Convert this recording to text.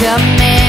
come in.